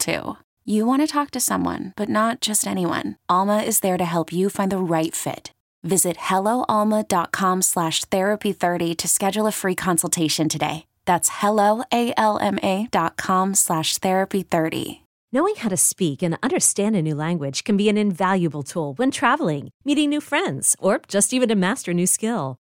too. You want to talk to someone, but not just anyone. Alma is there to help you find the right fit. Visit helloalma.com slash therapy30 to schedule a free consultation today. That's helloalma.com slash therapy30. Knowing how to speak and understand a new language can be an invaluable tool when traveling, meeting new friends, or just even to master a new skill.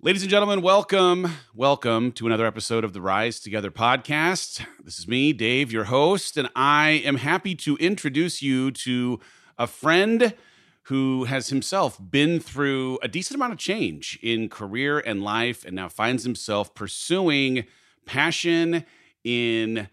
Ladies and gentlemen, welcome, welcome to another episode of the Rise Together podcast. This is me, Dave, your host, and I am happy to introduce you to a friend who has himself been through a decent amount of change in career and life and now finds himself pursuing passion in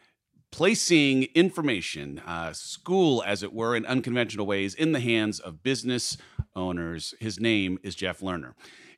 placing information, uh, school, as it were, in unconventional ways in the hands of business owners. His name is Jeff Lerner.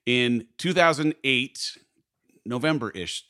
In 2008, November ish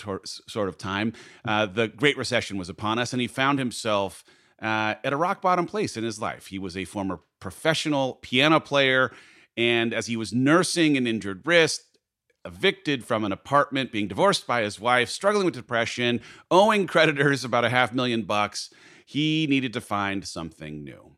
sort of time, uh, the Great Recession was upon us, and he found himself uh, at a rock bottom place in his life. He was a former professional piano player, and as he was nursing an injured wrist, evicted from an apartment, being divorced by his wife, struggling with depression, owing creditors about a half million bucks, he needed to find something new.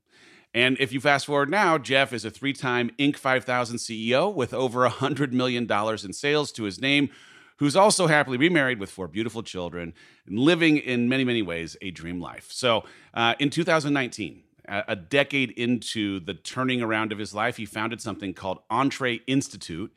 And if you fast forward now, Jeff is a three time Inc. 5000 CEO with over $100 million in sales to his name, who's also happily remarried with four beautiful children and living in many, many ways a dream life. So uh, in 2019, a decade into the turning around of his life, he founded something called Entre Institute.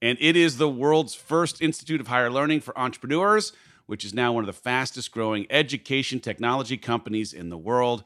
And it is the world's first institute of higher learning for entrepreneurs, which is now one of the fastest growing education technology companies in the world.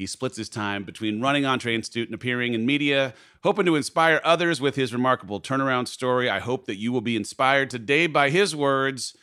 He splits his time between running Entre Institute and appearing in media, hoping to inspire others with his remarkable turnaround story. I hope that you will be inspired today by his words.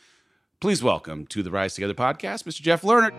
Please welcome to the Rise Together podcast, Mr. Jeff Lerner.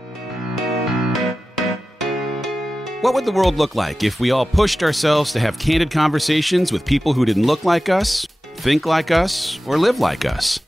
What would the world look like if we all pushed ourselves to have candid conversations with people who didn't look like us, think like us, or live like us?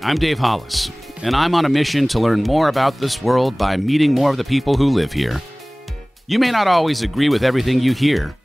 I'm Dave Hollis, and I'm on a mission to learn more about this world by meeting more of the people who live here. You may not always agree with everything you hear,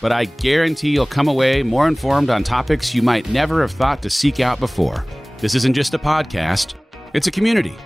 but I guarantee you'll come away more informed on topics you might never have thought to seek out before. This isn't just a podcast, it's a community.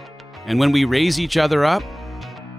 And when we raise each other up,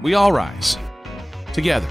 we all rise together.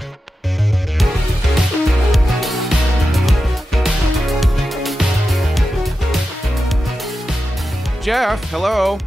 Jeff, hello.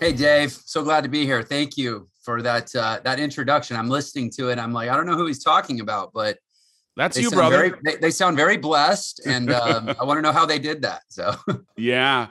Hey, Dave. So glad to be here. Thank you for that uh, that introduction. I'm listening to it. I'm like, I don't know who he's talking about, but that's you, brother. Very, they, they, sound very blessed, and um, I want to know how they did that. So yeah.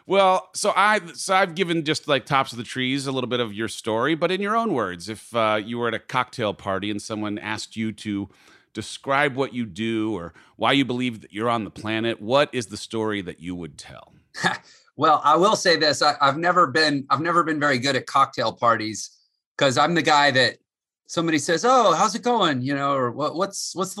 Well, so I so I've given just like tops of the trees a little bit of your story, but in your own words, if uh, you were at a cocktail party and someone asked you to describe what you do or why you believe that you're on the planet, what is the story that you would tell? well, I will say this: I, I've never been I've never been very good at cocktail parties because I'm the guy that somebody says, "Oh, how's it going?" You know, or what, what's what's the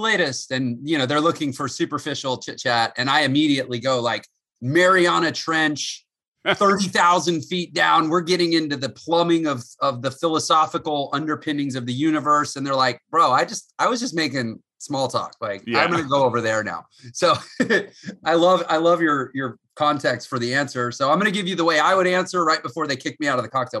latest? And you know, they're looking for superficial chit chat, and I immediately go like Mariana Trench, thirty thousand feet down. We're getting into the plumbing of of the philosophical underpinnings of the universe, and they're like, "Bro, I just I was just making small talk. Like yeah. I'm going to go over there now." So I love I love your your context for the answer. So I'm going to give you the way I would answer right before they kick me out of the cocktail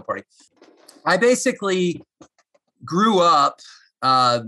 party. I basically grew up uh,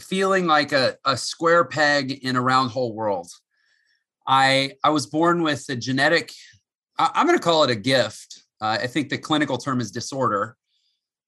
feeling like a, a square peg in a round hole world. I I was born with a genetic. I, am going to call it a gift. Uh, I think the clinical term is disorder,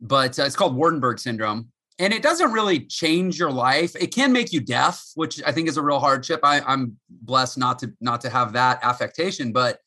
but uh, it's called Waardenburg syndrome and it doesn't really change your life. It can make you deaf, which I think is a real hardship. I, I, am blessed not to not to have that affectation, but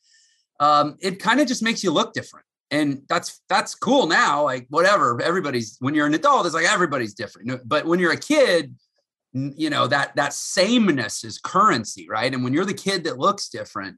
um, it kind of just makes you look different, and that's that's cool now. Like whatever, everybody's when you're an adult, it's like everybody's different. But when you're a kid, you know that that sameness is currency, right? And when you're the kid that looks different,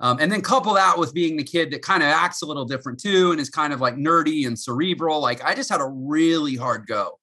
um, and then couple that with being the kid that kind of acts a little different too, and is kind of like nerdy and cerebral. Like I just had a really hard go.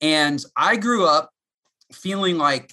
And I grew up feeling like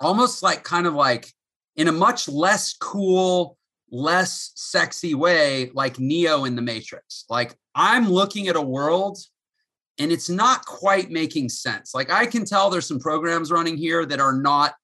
almost like kind of like in a much less cool, less sexy way, like Neo in the Matrix. Like I'm looking at a world and it's not quite making sense. Like I can tell there's some programs running here that are not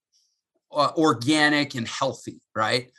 uh, organic and healthy, right?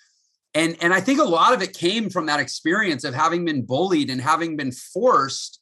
And and I think a lot of it came from that experience of having been bullied and having been forced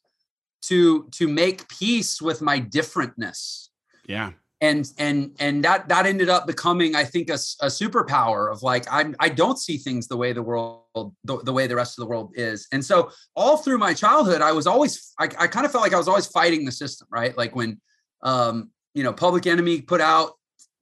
to to make peace with my differentness yeah and and and that that ended up becoming i think a, a superpower of like i i don't see things the way the world the, the way the rest of the world is. And so all through my childhood i was always i, I kind of felt like i was always fighting the system right? Like when um you know public enemy put out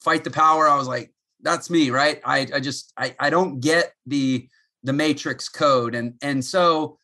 fight the power i was like that's me right? I i just i i don't get the the matrix code. And and so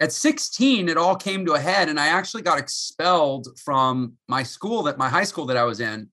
at 16 it all came to a head and i actually got expelled from my school that my high school that i was in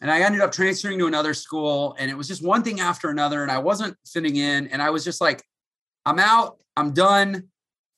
and i ended up transferring to another school and it was just one thing after another and i wasn't fitting in and i was just like i'm out i'm done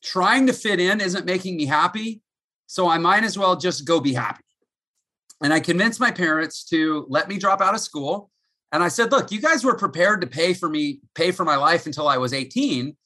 trying to fit in isn't making me happy so i might as well just go be happy and i convinced my parents to let me drop out of school and i said look you guys were prepared to pay for me pay for my life until i was 18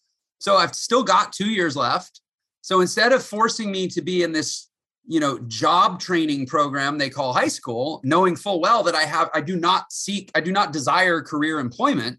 so I've still got two years left. So instead of forcing me to be in this, you know, job training program they call high school, knowing full well that I have, I do not seek, I do not desire career employment.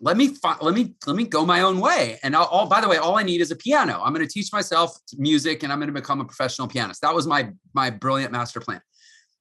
Let me let me let me go my own way. And I'll, all by the way, all I need is a piano. I'm going to teach myself music, and I'm going to become a professional pianist. That was my my brilliant master plan.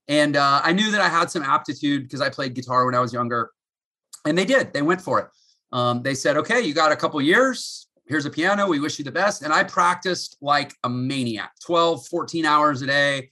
And uh, I knew that I had some aptitude because I played guitar when I was younger, and they did. They went for it. Um, they said, "Okay, you got a couple years here's a piano. We wish you the best. And I practiced like a maniac 12, 14 hours a day,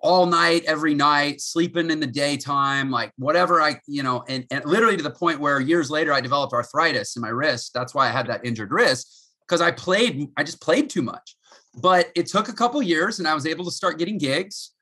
all night, every night, sleeping in the daytime, like whatever I, you know, and, and literally to the point where years later I developed arthritis in my wrist. That's why I had that injured wrist because I played, I just played too much. But it took a couple years and I was able to start getting gigs.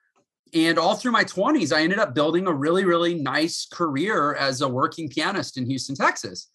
And all through my 20s, I ended up building a really, really nice career as a working pianist in Houston, Texas.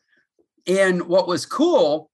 And what was cool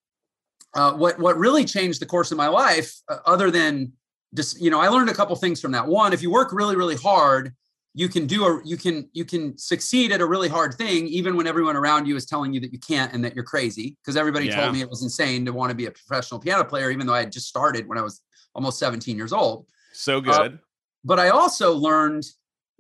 uh, what what really changed the course of my life, uh, other than just you know, I learned a couple things from that. One, if you work really really hard, you can do a you can you can succeed at a really hard thing, even when everyone around you is telling you that you can't and that you're crazy. Because everybody yeah. told me it was insane to want to be a professional piano player, even though I had just started when I was almost 17 years old. So uh, good. Uh, but I also learned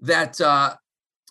that uh,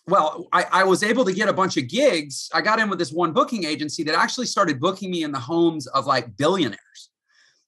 well, I, I, was able to get a bunch of gigs. I got in with this one booking agency that actually started booking me in the homes of like billionaires.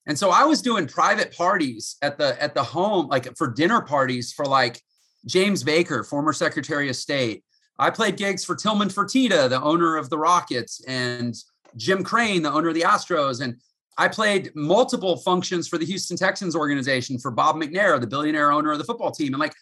And so I was doing private parties at the at the home, like for dinner parties for like James Baker, former Secretary of State. I played gigs for Tillman Fertitta, the owner of the Rockets, and Jim Crane, the owner of the Astros. And I played multiple functions for the Houston Texans organization for Bob McNair, the billionaire owner of the football team. And like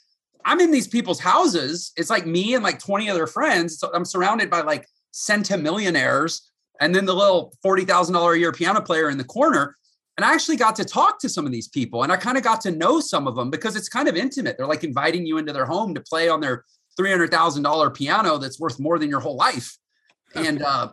I'm in these people's houses. It's like me and like 20 other friends. So I'm surrounded by like centimillionaires and then the little $40,000 a year piano player in the corner. And I actually got to talk to some of these people and I kind of got to know some of them because it's kind of intimate. They're like inviting you into their home to play on their $300,000 piano that's worth more than your whole life. And uh,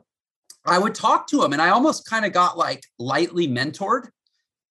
I would talk to them and I almost kind of got like lightly mentored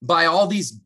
by all these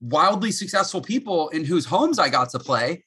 wildly successful people in whose homes I got to play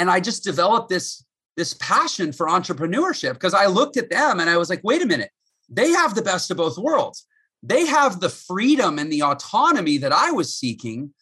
and I just developed this this passion for entrepreneurship because I looked at them and I was like, wait a minute, they have the best of both worlds. They have the freedom and the autonomy that I was seeking,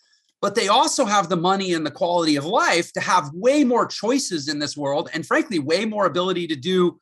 but they also have the money and the quality of life to have way more choices in this world and frankly way more ability to do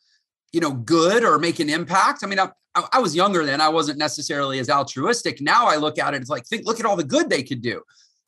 you know, good or make an impact. I mean, I, I was younger then. I wasn't necessarily as altruistic. Now I look at it, it's like, think, look at all the good they could do.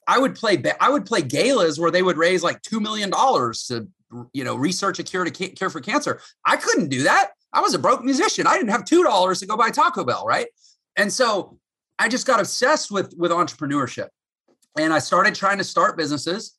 I would play, I would play galas where they would raise like $2 million to, you know, research a cure to cure for cancer. I couldn't do that. I was a broke musician. I didn't have $2 to go buy Taco Bell. Right. And so I just got obsessed with, with entrepreneurship and I started trying to start businesses.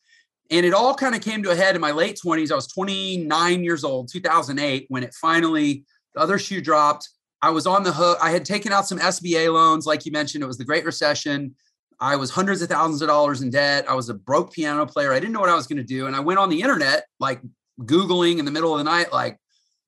And it all kind of came to a head in my late 20s. I was 29 years old, 2008, when it finally, the other shoe dropped. I was on the hook. I had taken out some SBA loans. Like you mentioned, it was the Great Recession. I was hundreds of thousands of dollars in debt. I was a broke piano player. I didn't know what I was going to do. And I went on the internet, like Googling in the middle of the night, like,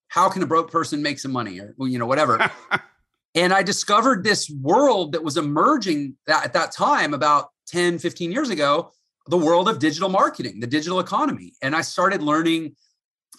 how can a broke person make some money or, you know, whatever. and I discovered this world that was emerging that, at that time about 10, 15 years ago the world of digital marketing, the digital economy. And I started learning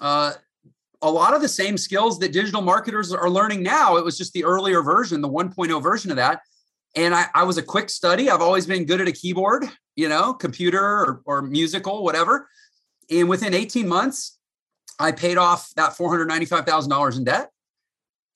uh, a lot of the same skills that digital marketers are learning now. It was just the earlier version, the 1.0 version of that. And I, I was a quick study. I've always been good at a keyboard, you know, computer or, or musical, whatever. And within 18 months, I paid off that $495,000 in debt.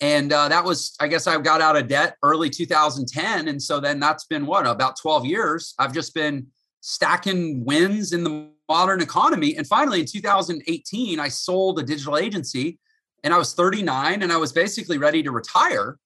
And uh, that was, I guess I got out of debt early 2010. And so then that's been what, about 12 years. I've just been stacking wins in the modern economy. And finally, in 2018, I sold a digital agency and I was 39 and I was basically ready to retire.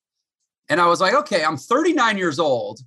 And I was like, okay, I'm 39 years old.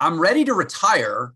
I'm ready to retire.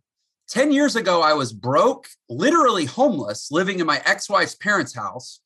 10 years ago, I was broke, literally homeless, living in my ex wife's parents' house.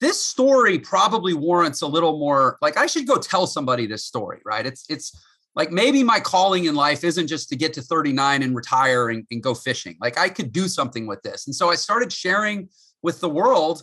This story probably warrants a little more like I should go tell somebody this story, right? It's, it's, like maybe my calling in life isn't just to get to 39 and retire and, and, go fishing. Like I could do something with this. And so I started sharing with the world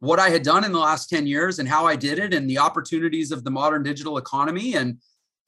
what I had done in the last 10 years and how I did it and the opportunities of the modern digital economy. And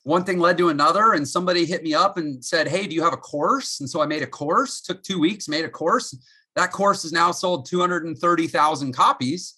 one thing led to another. And somebody hit me up and said, Hey, do you have a course? And so I made a course, took two weeks, made a course. That course has now sold 230,000 copies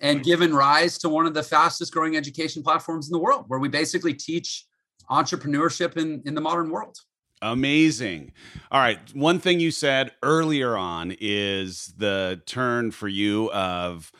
and hmm. given rise to one of the fastest growing education platforms in the world, where we basically teach entrepreneurship in, in the modern world. Amazing. All right. One thing you said earlier on is the turn for you of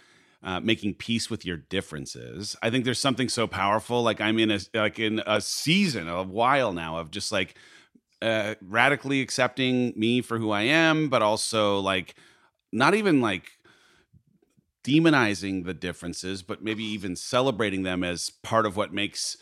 uh, making peace with your differences. I think there's something so powerful. Like I'm in a like in a season, a while now of just like uh, radically accepting me for who I am, but also like not even like demonizing the differences, but maybe even celebrating them as part of what makes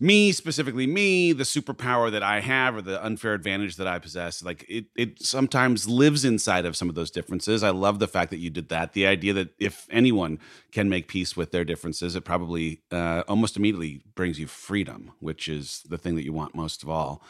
me specifically me the superpower that i have or the unfair advantage that i possess like it it sometimes lives inside of some of those differences. I love the fact that you did that. The idea that if anyone can make peace with their differences it probably uh, almost immediately brings you freedom which is the thing that you want most of all.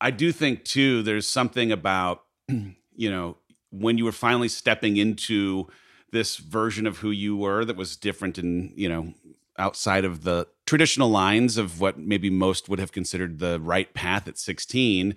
I do think too there's something about you know when you were finally stepping into this version of who you were that was different and you know outside of the traditional lines of what maybe most would have considered the right path at 16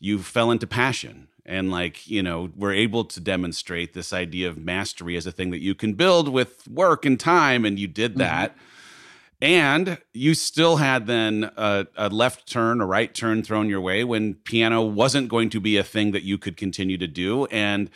you fell into passion and like you know we're able to demonstrate this idea of mastery as a thing that you can build with work and time and you did mm-hmm. that mm-hmm. and you still had then a, a, left turn a right turn thrown your way when piano wasn't going to be a thing that you could continue to do and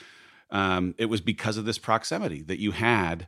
um, it was because of this proximity that you had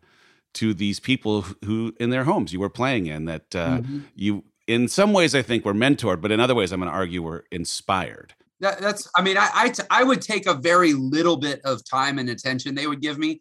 to these people who in their homes you were playing in that uh, mm-hmm. you in some ways i think were mentored but in other ways i'm going to argue were inspired that, that's i mean I, I, t- I would take a very little bit of time and attention they would give me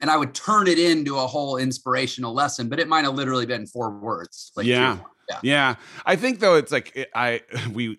and i would turn it into a whole inspirational lesson but it might have literally been four words like yeah yeah. yeah i think though it's like i we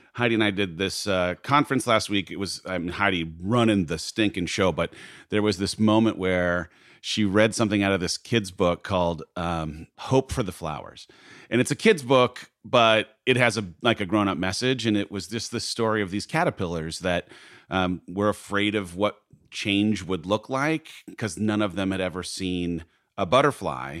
Heidi and I did this uh, conference last week. It was I mean, Heidi running the stinking show, but there was this moment where she read something out of this kid's book called um, Hope for the Flowers. And it's a kid's book, but it has a like a grown up message. And it was just the story of these caterpillars that um, were afraid of what change would look like because none of them had ever seen a butterfly.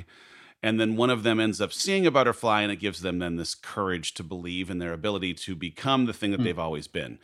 And then one of them ends up seeing a butterfly, and it gives them then this courage to believe in their ability to become the thing that mm. they've always been.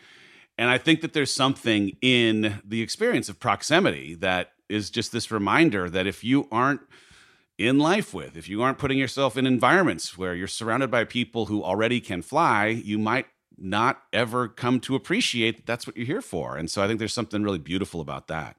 And I think that there's something in the experience of proximity that is just this reminder that if you aren't in life with, if you aren't putting yourself in environments where you're surrounded by people who already can fly, you might not ever come to appreciate that that's what you're here for. And so I think there's something really beautiful about that.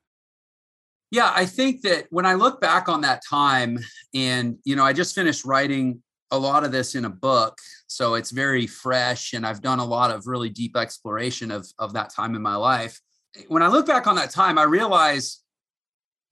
Yeah, I think that when I look back on that time, and you know, I just finished writing a lot of this in a book, so it's very fresh, and I've done a lot of really deep exploration of of that time in my life. When I look back on that time, I realize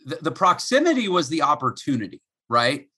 the, the proximity was the opportunity, right?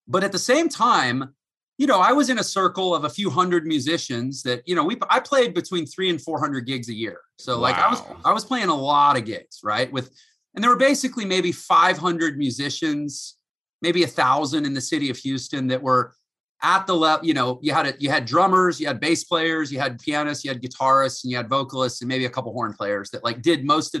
But at the same time, you know, I was in a circle of a few hundred musicians that, you know, we I played between three and four hundred gigs a year. So wow. like I was I was playing a lot of gigs, right? With and there were basically maybe 500 musicians, maybe a thousand in the city of Houston that were at the level, you know, you had a, you had drummers, you had bass players, you had pianists, you had guitarists, and you had vocalists, and maybe a couple horn players that like did most of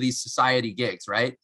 these society gigs, right?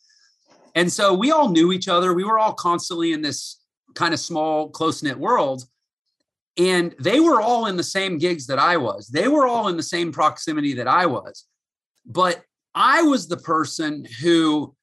And so we all knew each other. We were all constantly in this kind of small, close knit world. And they were all in the same gigs that I was. They were all in the same proximity that I was. But I was the person who,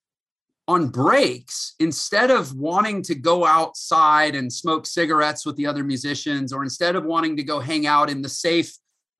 on breaks, instead of wanting to go outside and smoke cigarettes with the other musicians, or instead of wanting to go hang out in the safe,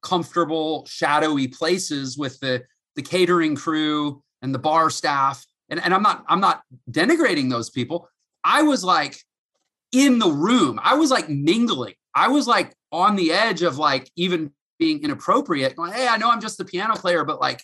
comfortable, shadowy places with the, the catering crew and the bar staff, and, and I'm not I'm not denigrating those people. I was like in the room. I was like mingling. I was like on the edge of like even being inappropriate. Going, hey, I know I'm just the piano player, but like,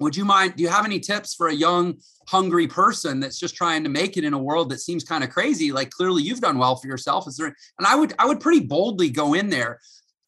would you mind? Do you have any tips for a young, hungry person that's just trying to make it in a world that seems kind of crazy? Like, clearly you've done well for yourself. Is there? And I would I would pretty boldly go in there.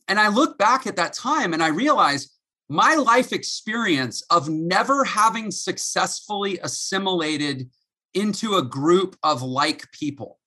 And I look back at that time and I realize my life experience of never having successfully assimilated into a group of like people.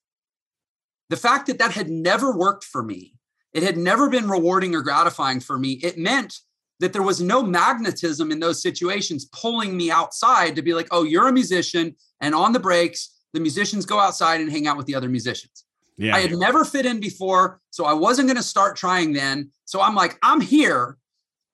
The fact that that had never worked for me, it had never been rewarding or gratifying for me, it meant that there was no magnetism in those situations pulling me outside to be like, oh, you're a musician. And on the breaks, the musicians go outside and hang out with the other musicians. Yeah. I had never fit in before. So I wasn't going to start trying then. So I'm like, I'm here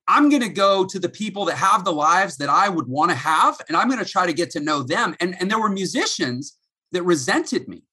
I'm going to go to the people that have the lives that I would want to have, and I'm going to try to get to know them. And, and there were musicians that resented me.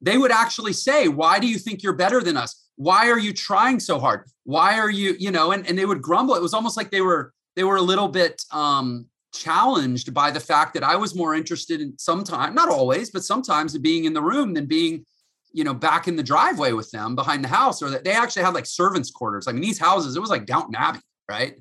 They would actually say, Why do you think you're better than us? Why are you trying so hard? Why are you, you know, and, and they would grumble. It was almost like they were they were a little bit um challenged by the fact that I was more interested in sometimes, not always, but sometimes being in the room than being, you know, back in the driveway with them behind the house, or that they actually had like servants' quarters. I mean, these houses, it was like Downton Abbey right?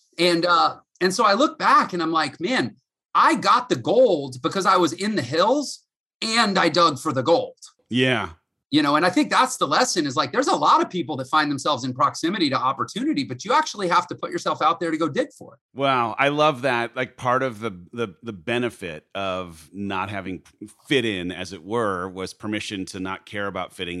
And uh, and so I look back and I'm like, man, I got the gold because I was in the hills and I dug for the gold. Yeah. You know, and I think that's the lesson is like there's a lot of people that find themselves in proximity to opportunity, but you actually have to put yourself out there to go dig for it. Wow, I love that. Like part of the the the benefit of not having fit in as it were was permission to not care about fitting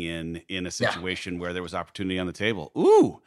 in in a situation yeah. where there was opportunity on the table. Ooh.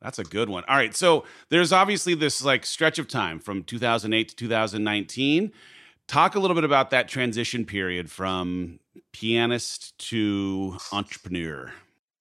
That's a good one. All right. So there's obviously this like stretch of time from 2008 to 2019. Talk a little bit about that transition period from pianist to entrepreneur.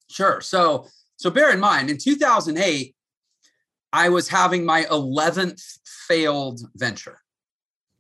Sure. So so bear in mind in 2008 I was having my 11th failed venture.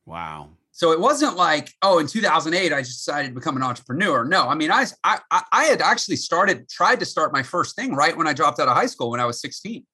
Wow. So it wasn't like, oh, in 2008, I just decided to become an entrepreneur. No, I mean, I, I, I had actually started, tried to start my first thing right when I dropped out of high school when I was 16.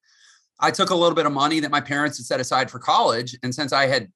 I took a little bit of money that my parents had set aside for college. And since I had,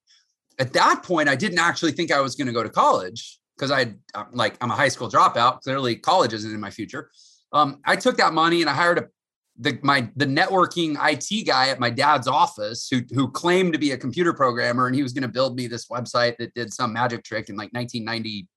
at that point, I didn't actually think I was going to go to college because I, like, I'm a high school dropout. Clearly, college isn't in my future. Um, I took that money and I hired a the my the networking IT guy at my dad's office who who claimed to be a computer programmer and he was going to build me this website that did some magic trick in like 1990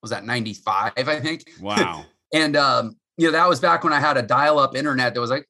was that 95 I think. Wow. and um you know that was back when I had a dial up internet that was like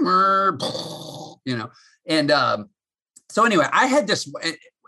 you know and um so anyway I had this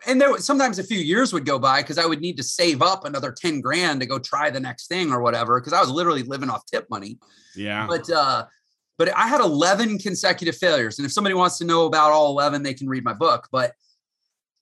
and there was sometimes a few years would go by because I would need to save up another 10 grand to go try the next thing or whatever because I was literally living off tip money. Yeah. But uh but I had 11 consecutive failures. And if somebody wants to know about all 11, they can read my book. But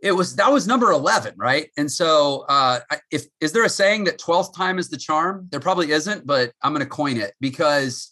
it was that was number 11, right? And so, uh, if is there a saying that 12th time is the charm? There probably isn't, but I'm going to coin it because.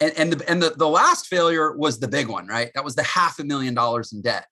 And, and the and the, the last failure was the big one, right? That was the half a million dollars in debt.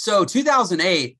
So 2008,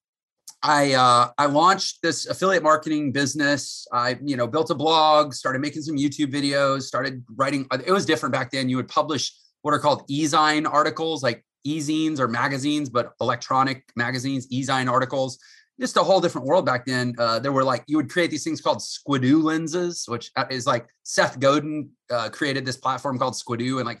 I uh, I launched this affiliate marketing business. I you know built a blog, started making some YouTube videos, started writing. It was different back then. You would publish what are called e-zine articles, like e-zines or magazines, but electronic magazines, e-zine articles. Just a whole different world back then. Uh, there were like you would create these things called Squidoo lenses, which uh, is like Seth Godin uh, created this platform called Squidoo in like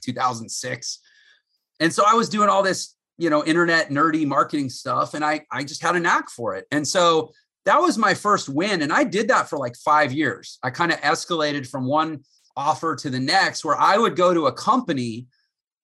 2006. And so I was doing all this, you know, internet nerdy marketing stuff, and I I just had a knack for it. And so that was my first win, and I did that for like five years. I kind of escalated from one offer to the next, where I would go to a company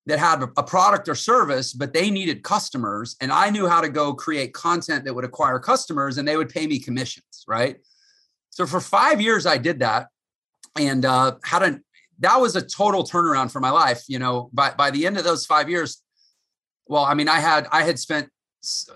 that had a product or service, but they needed customers. And I knew how to go create content that would acquire customers and they would pay me commissions. Right. So for five years, I did that and uh, had a, that was a total turnaround for my life. You know, by, by the end of those five years, well, I mean, I had, I had spent,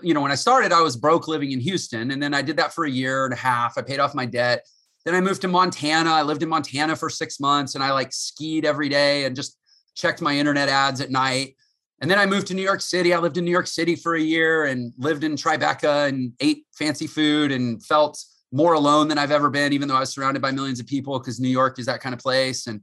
you know, when I started, I was broke living in Houston. And then I did that for a year and a half. I paid off my debt. Then I moved to Montana. I lived in Montana for six months and I like skied every day and just checked my internet ads at night. And then I moved to New York City. I lived in New York City for a year and lived in Tribeca and ate fancy food and felt more alone than I've ever been, even though I was surrounded by millions of people because New York is that kind of place. And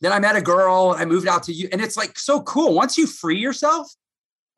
then I met a girl. I moved out to you, and it's like so cool. Once you free yourself,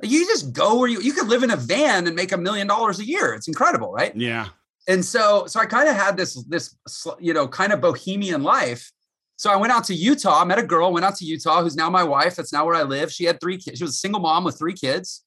you just go where you you could live in a van and make a million dollars a year. It's incredible, right? Yeah. And so, so I kind of had this this you know kind of bohemian life so I went out to Utah, met a girl, went out to Utah, who's now my wife. That's now where I live. She had three kids. She was a single mom with three kids,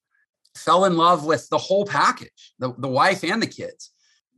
fell in love with the whole package, the, the wife and the kids.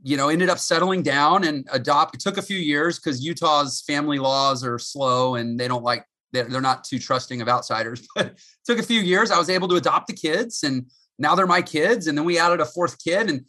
You know, ended up settling down and adopt. It took a few years because Utah's family laws are slow and they don't like, they're, they're not too trusting of outsiders. But it took a few years. I was able to adopt the kids and now they're my kids. And then we added a fourth kid. And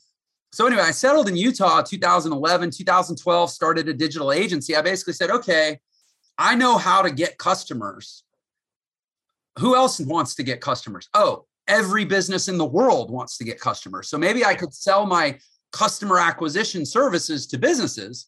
so anyway, I settled in Utah 2011, 2012, started a digital agency. I basically said, okay, I know how to get customers. Who else wants to get customers? Oh, every business in the world wants to get customers. So maybe I could sell my customer acquisition services to businesses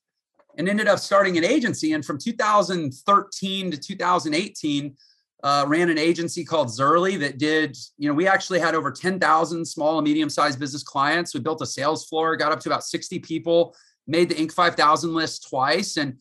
and ended up starting an agency. And from 2013 to 2018, uh, ran an agency called Zurly that did, you know, we actually had over 10,000 small and medium sized business clients. We built a sales floor, got up to about 60 people, made the Inc. 5000 list twice. And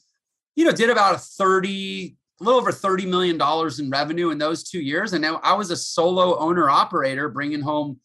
you know, did about a 30, a little over $30 million in revenue in those two years. And now I was a solo owner operator bringing home,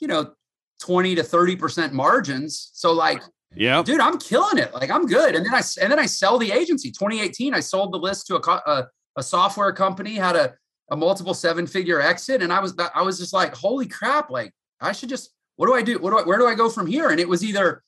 you know, 20 to 30% margins. So like, yeah, dude, I'm killing it. Like I'm good. And then I, and then I sell the agency 2018. I sold the list to a, a, a software company, had a, a multiple seven figure exit. And I was, I was just like, holy crap. Like I should just, what do I do? What do I, where do I go from here? And it was either,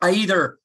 I either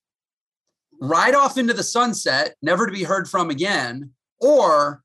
right off into the sunset, never to be heard from again, or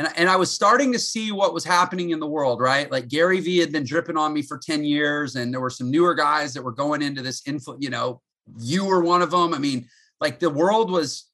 and, and I was starting to see what was happening in the world, right? Like Gary Vee had been dripping on me for 10 years, and there were some newer guys that were going into this info, you know, you were one of them. I mean, like the world was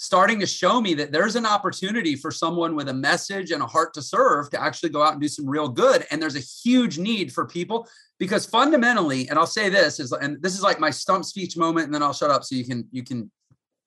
starting to show me that there's an opportunity for someone with a message and a heart to serve to actually go out and do some real good. And there's a huge need for people because fundamentally, and I'll say this is, and this is like my stump speech moment, and then I'll shut up so you can you can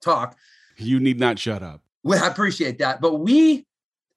talk. You need not shut up. Well, I appreciate that, but we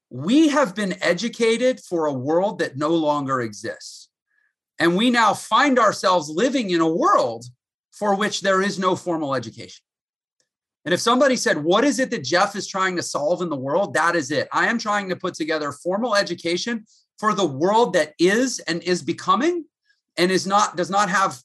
we have been educated for a world that no longer exists, and we now find ourselves living in a world for which there is no formal education. And if somebody said, What is it that Jeff is trying to solve in the world? That is it. I am trying to put together formal education for the world that is and is becoming and is not does not have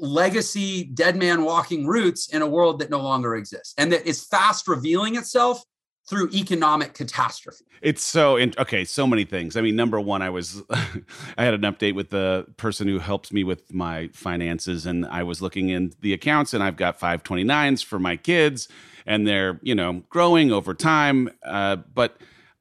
legacy dead man walking roots in a world that no longer exists and that is fast revealing itself through economic catastrophe. It's so okay, so many things. I mean, number one, I was I had an update with the person who helps me with my finances, and I was looking in the accounts, and I've got five twenty nines for my kids, and they're you know growing over time, uh, but.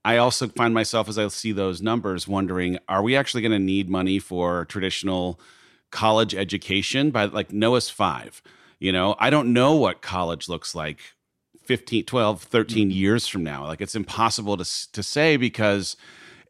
I also find myself as I see those numbers wondering, are we actually going to need money for traditional college education by like Noah's 5? You know, I don't know what college looks like 15, 12, 13 mm-hmm. years from now. Like it's impossible to to say because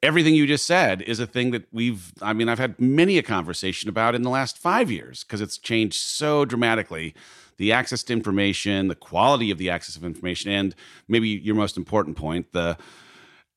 everything you just said is a thing that we've I mean, I've had many a conversation about in the last 5 years because it's changed so dramatically the access to information, the quality of the access of information and maybe your most important point, the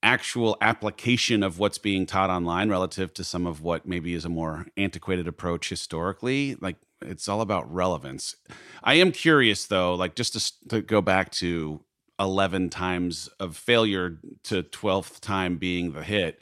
actual application of what's being taught online relative to some of what maybe is a more antiquated approach historically like it's all about relevance i am curious though like just to, to go back to 11 times of failure to 12th time being the hit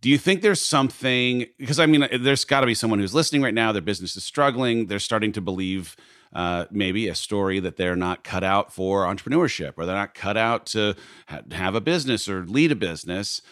Do you think there's something because I mean there's got to be someone who's listening right now their business is struggling, they're starting to believe uh, maybe a story that they're not cut out for entrepreneurship or they're not cut out to ha- have a business or lead a business.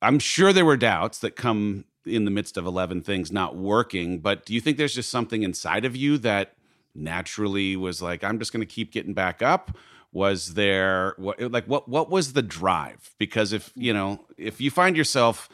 I'm sure there were doubts that come in the midst of 11 things not working, but do you think there's just something inside of you that naturally was like, I'm just going to keep getting back up? Was there what like what what was the drive? Because if you know if you find yourself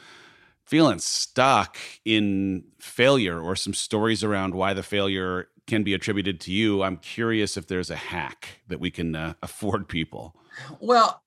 feeling stuck in failure or some stories around why the failure can be attributed to you, I'm curious if there's a hack that we can uh, afford people. Well,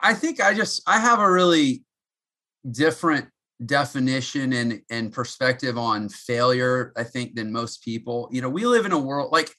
I think I just I have a really different definition and and perspective on failure i think than most people. You know we live in a world like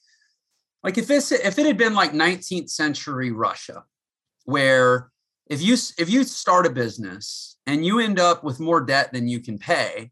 like if this if it had been like 19th century russia where if you if you start a business and you end up with more debt than you can pay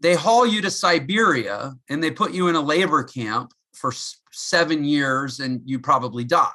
they haul you to siberia and they put you in a labor camp for seven years and you probably die.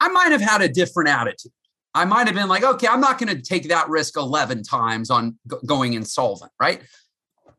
I might have had a different attitude I might have been like, okay, I'm not going to take that risk 11 times on g- going insolvent, right?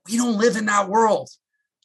We don't live in that world.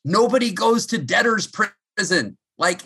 Nobody goes to debtor's prison. Like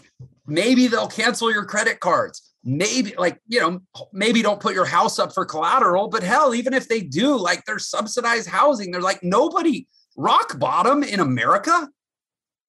maybe they'll cancel your credit cards. Maybe, like, you know, maybe don't put your house up for collateral, but hell, even if they do, like, there's subsidized housing. They're like, nobody rock bottom in America.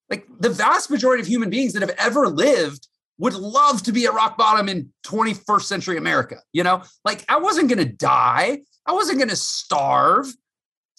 Like, the vast majority of human beings that have ever lived would love to be at rock bottom in 21st century America. You know, like I wasn't going to die. I wasn't going to starve.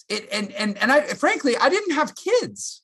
It, and, and, and I, frankly, I didn't have kids.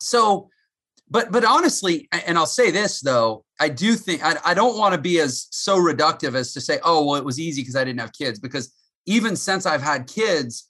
So, but, but honestly, and I'll say this though, I do think, I, I don't want to be as so reductive as to say, oh, well, it was easy because I didn't have kids. Because even since I've had kids,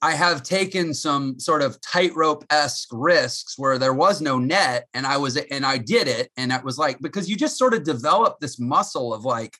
I have taken some sort of tightrope esque risks where there was no net, and I was and I did it, and it was like because you just sort of develop this muscle of like,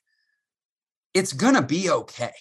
it's gonna be okay.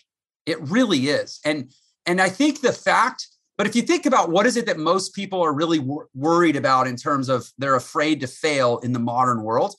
It really is, and and I think the fact. But if you think about what is it that most people are really wor- worried about in terms of they're afraid to fail in the modern world,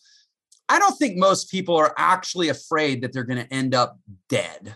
I don't think most people are actually afraid that they're going to end up dead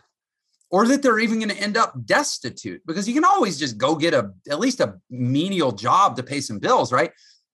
or that they're even going to end up destitute because you can always just go get a at least a menial job to pay some bills, right?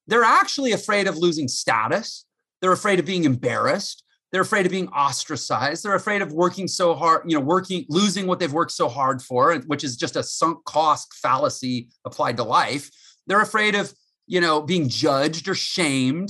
They're actually afraid of losing status. They're afraid of being embarrassed. They're afraid of being ostracized. They're afraid of working so hard, you know, working, losing what they've worked so hard for, which is just a sunk cost fallacy applied to life. They're afraid of, you know, being judged or shamed.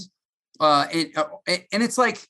Uh, and, uh, and it's like,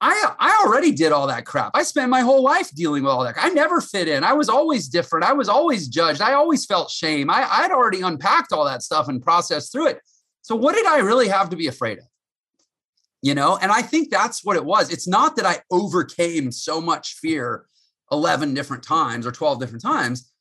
I I already did all that crap. I spent my whole life dealing with all that. I never fit in. I was always different. I was always judged. I always felt shame. I, I'd already unpacked all that stuff and processed through it. So what did I really have to be afraid of? You know, and I think that's what it was. It's not that I overcame so much fear 11 different times or 12 different times.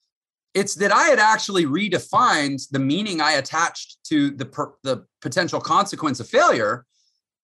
It's that I had actually redefined the meaning I attached to the per, the potential consequence of failure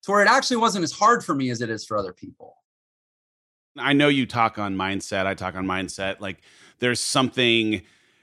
to where it actually wasn't as hard for me as it is for other people. I know you talk on mindset. I talk on mindset. Like there's something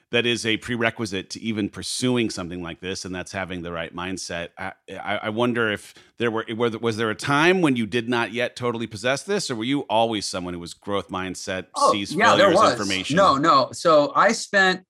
that is a prerequisite to even pursuing something like this, and that's having the right mindset. I, I wonder if there were was there a time when you did not yet totally possess this, or were you always someone who was growth mindset, oh, sees yeah, failure as information? No, no. So I spent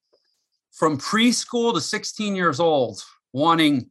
from preschool to 16 years old wanting.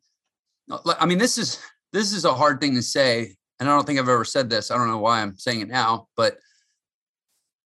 I mean, this is this is a hard thing to say. And I don't think I've ever said this. I don't know why I'm saying it now, but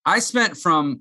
I spent from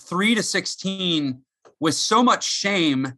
three to 16 with so much shame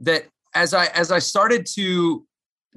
that as I as I started to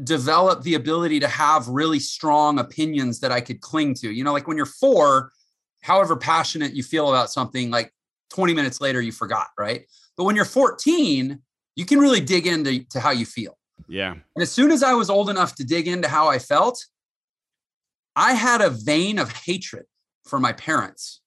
develop the ability to have really strong opinions that I could cling to, you know, like when you're four, however passionate you feel about something, like 20 minutes later you forgot, right? But when you're 14, you can really dig into to how you feel. Yeah. And as soon as I was old enough to dig into how I felt, I had a vein of hatred for my parents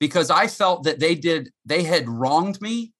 because I felt that they did, they had wronged me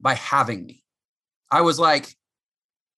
by having me. I was like,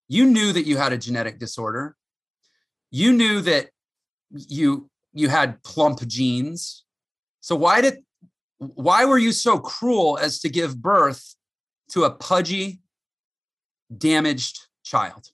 you knew that you had a genetic disorder. You knew that you you had plump genes. So why did why were you so cruel as to give birth to a pudgy, damaged child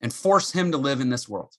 and force him to live in this world.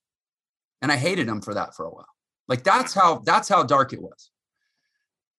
And I hated him for that for a while. Like that's how that's how dark it was.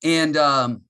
And um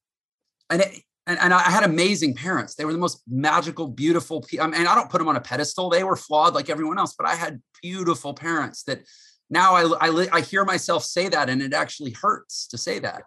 and it, and, and I had amazing parents. They were the most magical, beautiful. I mean, I don't put them on a pedestal. They were flawed like everyone else, but I had beautiful parents that now I, I, I hear myself say that and it actually hurts to say that.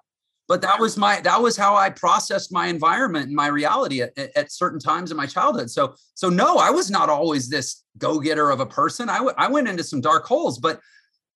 But that was my, that was how I processed my environment and my reality at, at certain times in my childhood. So, so no, I was not always this go getter of a person. I, w- I went into some dark holes, but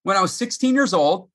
when I was 16 years old,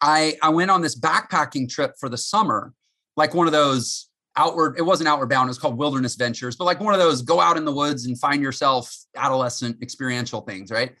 I, I went on this backpacking trip for the summer, like one of those outward, it wasn't outward bound, it was called wilderness ventures, but like one of those go out in the woods and find yourself adolescent experiential things, right?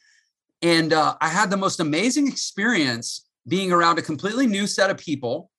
And uh, I had the most amazing experience being around a completely new set of people.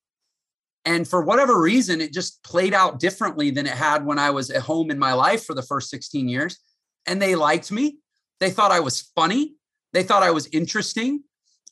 And for whatever reason, it just played out differently than it had when I was at home in my life for the first 16 years. And they liked me. They thought I was funny. They thought I was interesting.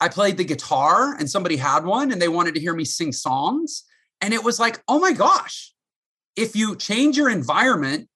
I played the guitar and somebody had one and they wanted to hear me sing songs. And it was like, oh my gosh, if you change your environment,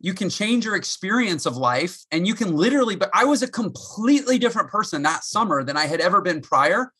you can change your experience of life and you can literally, but I was a completely different person that summer than I had ever been prior.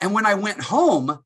And when I went home,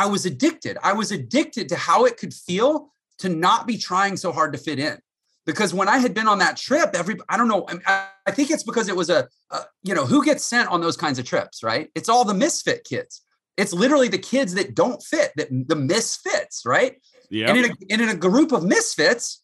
I was addicted. I was addicted to how it could feel to not be trying so hard to fit in. Because when I had been on that trip, every I don't know, I think it's because it was a, a you know, who gets sent on those kinds of trips, right? It's all the misfit kids. It's literally the kids that don't fit, that the misfits, right? Yeah. And in a, and in a group of misfits,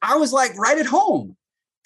I was like right at home.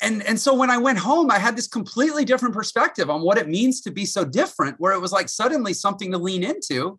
And, and so when I went home, I had this completely different perspective on what it means to be so different, where it was like suddenly something to lean into.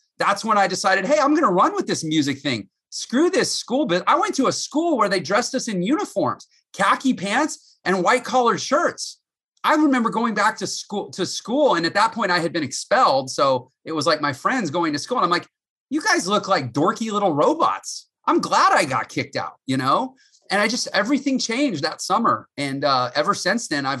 That's when I decided, hey, I'm going to run with this music thing. Screw this school bit. I went to a school where they dressed us in uniforms, khaki pants, and white collared shirts. I remember going back to school to school, and at that point I had been expelled. So it was like my friends going to school. And I'm like, you guys look like dorky little robots. I'm glad I got kicked out, you know? And I just, everything changed that summer. And uh, ever since then, I've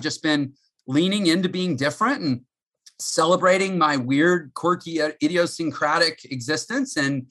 just been leaning into being different and celebrating my weird, quirky, idiosyncratic existence and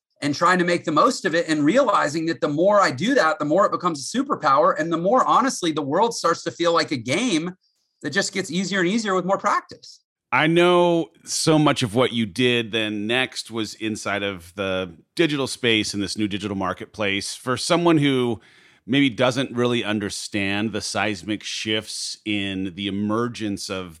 and trying to make the most of it and realizing that the more I do that, the more it becomes a superpower. And the more honestly, the world starts to feel like a game that just gets easier and easier with more practice. I know so much of what you did then next was inside of the digital space in this new digital marketplace. For someone who maybe doesn't really understand the seismic shifts in the emergence of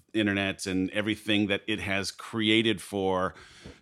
internet and everything that it has created for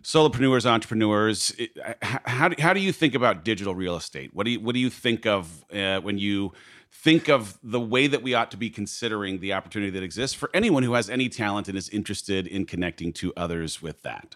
solopreneurs, entrepreneurs, how, how do you think about digital real estate? What do you, what do you think of uh, when you think of the way that we ought to be considering the opportunity that exists for anyone who has any talent and is interested in connecting to others with that.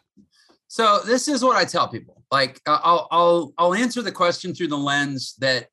So this is what I tell people. Like uh, I'll I'll I'll answer the question through the lens that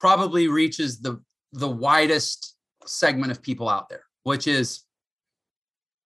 probably reaches the the widest segment of people out there, which is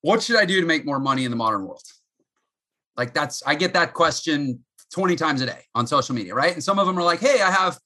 what should I do to make more money in the modern world? Like that's I get that question 20 times a day on social media, right? And some of them are like, "Hey, I have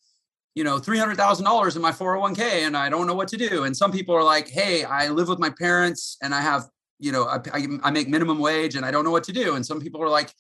you know, $300,000 in my 401k and I don't know what to do. And some people are like, hey, I live with my parents and I have, you know, I, I, make minimum wage and I don't know what to do. And some people are like,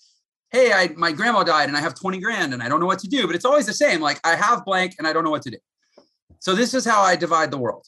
hey, I, my grandma died and I have 20 grand and I don't know what to do. But it's always the same. Like I have blank and I don't know what to do. So this is how I divide the world.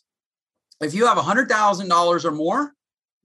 If you have $100,000 or more,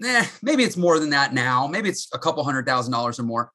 eh, maybe it's more than that now. Maybe it's a couple hundred thousand dollars or more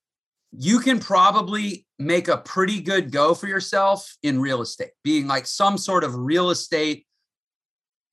you can probably make a pretty good go for yourself in real estate, being like some sort of real estate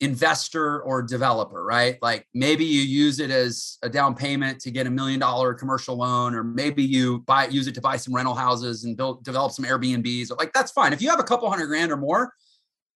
investor or developer, right? Like maybe you use it as a down payment to get a million dollar commercial loan, or maybe you buy use it to buy some rental houses and build develop some Airbnbs. Like that's fine. If you have a couple hundred grand or more,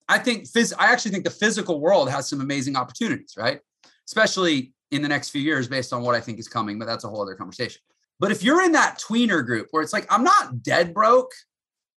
I think phys- I actually think the physical world has some amazing opportunities, right? Especially in the next few years, based on what I think is coming. But that's a whole other conversation. But if you're in that tweener group where it's like, I'm not dead broke,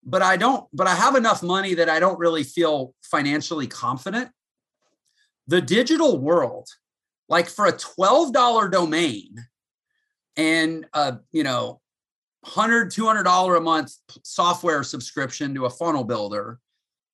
but I don't, but I have enough money that I don't really feel financially confident. The digital world, like for a $12 domain and a, you know, $100, $200 a month software subscription to a funnel builder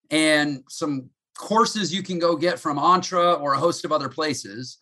and some courses you can go get from Entre or a host of other places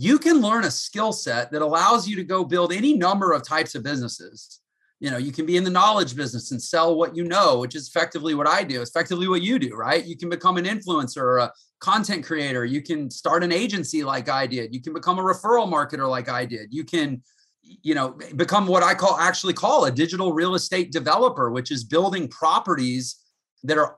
you can learn a skill set that allows you to go build any number of types of businesses. You know, you can be in the knowledge business and sell what you know, which is effectively what I do, effectively what you do, right? You can become an influencer or a content creator. You can start an agency like I did. You can become a referral marketer like I did. You can, you know, become what I call actually call a digital real estate developer, which is building properties that are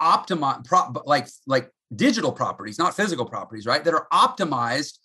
optimized pro- like like digital properties not physical properties right that are optimized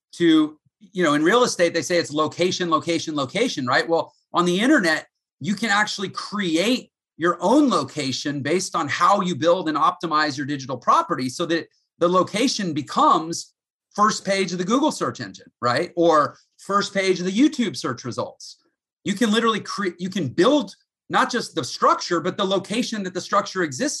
to you know in real estate they say it's location location location right well on the internet you can actually create your own location based on how you build and optimize your digital property so that the location becomes first page of the Google search engine, right? Or first page of the YouTube search results. You can literally create, you can build not just the structure, but the location that the structure exists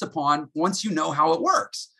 upon once you know how it works.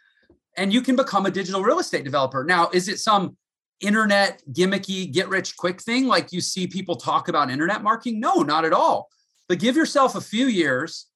And you can become a digital real estate developer. Now, is it some internet gimmicky, get rich quick thing like you see people talk about internet marketing? No, not at all. But give yourself a few years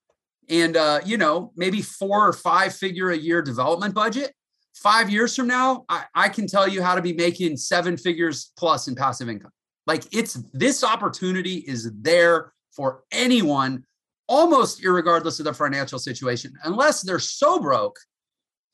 and, uh, you know, maybe four or five figure a year development budget five years from now, I, I can tell you how to be making seven figures plus in passive income. Like it's this opportunity is there for anyone, almost regardless of their financial situation, unless they're so broke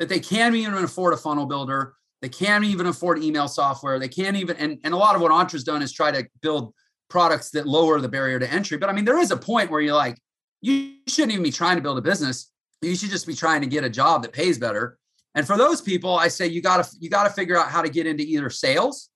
that they can't even afford a funnel builder, they can't even afford email software, they can't even, and, and a lot of what Entre's done is try to build products that lower the barrier to entry. But I mean, there is a point where you're like, you shouldn't even be trying to build a business. You should just be trying to get a job that pays better and for those people, I say you got to you got to figure out how to get into either sales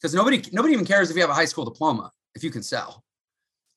because nobody nobody even cares if you have a high school diploma if you can sell.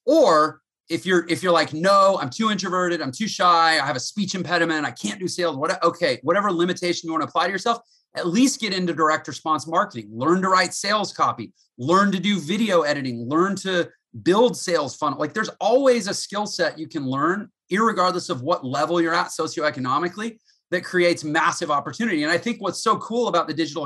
Or if you're if you're like no, I'm too introverted, I'm too shy, I have a speech impediment, I can't do sales, what okay, whatever limitation you want to apply to yourself, at least get into direct response marketing. Learn to write sales copy, learn to do video editing, learn to build sales funnel. Like there's always a skill set you can learn, regardless of what level you're at socioeconomically that creates massive opportunity. And I think what's so cool about the digital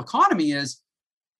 economy is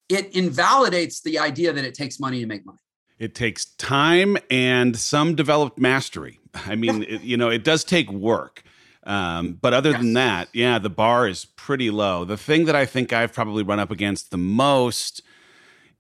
it invalidates the idea that it takes money to make money. It takes time and some developed mastery. I mean, it, you know, it does take work. Um, but other yes. than that, yeah, the bar is pretty low. The thing that I think I've probably run up against the most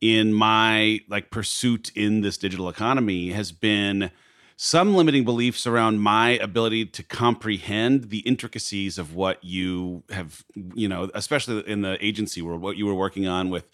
in my like pursuit in this digital economy has been some limiting beliefs around my ability to comprehend the intricacies of what you have, you know, especially in the agency world, what you were working on with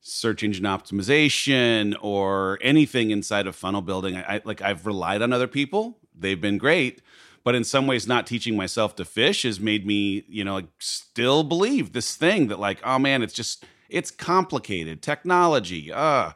search engine optimization or anything inside of funnel building. I, I like I've relied on other people. They've been great, but in some ways not teaching myself to fish has made me, you know, like still believe this thing that like, oh man, it's just it's complicated. Technology. Uh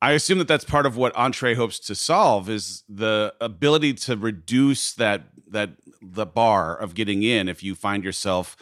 I assume that that's part of what Entre hopes to solve is the ability to reduce that that the bar of getting in if you find yourself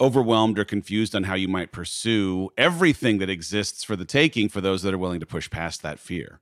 overwhelmed or confused on how you might pursue everything that exists for the taking for those that are willing to push past that fear.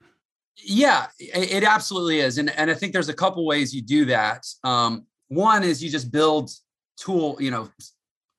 Yeah, it absolutely is, and and I think there's a couple ways you do that. Um, one is you just build tool, you know,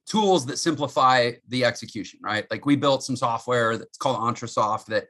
tools that simplify the execution, right? Like we built some software that's called EntreSoft that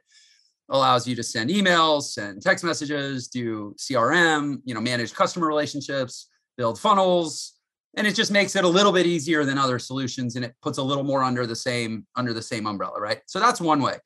allows you to send emails, send text messages, do CRM, you know, manage customer relationships, build funnels, and it just makes it a little bit easier than other solutions and it puts a little more under the same under the same umbrella, right? So that's one way.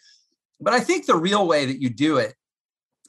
But I think the real way that you do it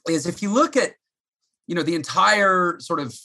is if you look at you know the entire sort of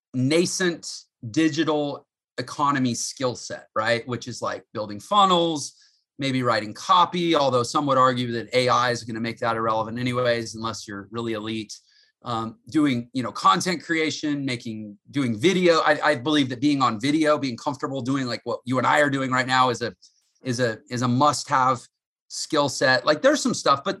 nascent digital economy skill set, right? Which is like building funnels, maybe writing copy, although some would argue that AI is going to make that irrelevant anyways, unless you're really elite. Um, doing you know content creation, making doing video. I, I believe that being on video, being comfortable doing like what you and I are doing right now is a is a is a must have skill set. Like there's some stuff, but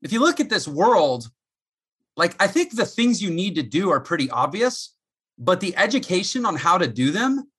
if you look at this world, like I think the things you need to do are pretty obvious, but the education on how to do them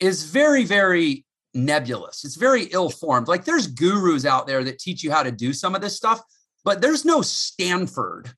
is very very nebulous. It's very ill formed. Like there's gurus out there that teach you how to do some of this stuff, but there's no Stanford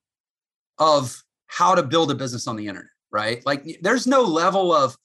of how to build a business on the internet, right? Like there's no level of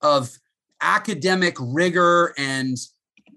of academic rigor and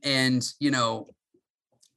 and you know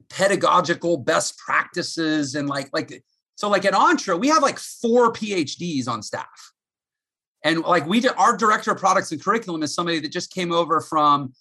pedagogical best practices and like like so like at Entre we have like four PhDs on staff. And like we did, our director of products and curriculum is somebody that just came over from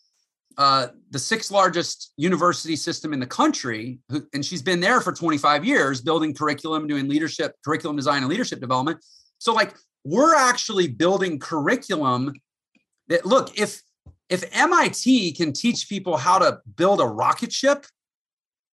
uh, the sixth largest university system in the country, who, and she's been there for 25 years, building curriculum, doing leadership, curriculum design, and leadership development. So, like, we're actually building curriculum that look if if MIT can teach people how to build a rocket ship,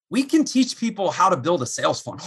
we can teach people how to build a sales funnel.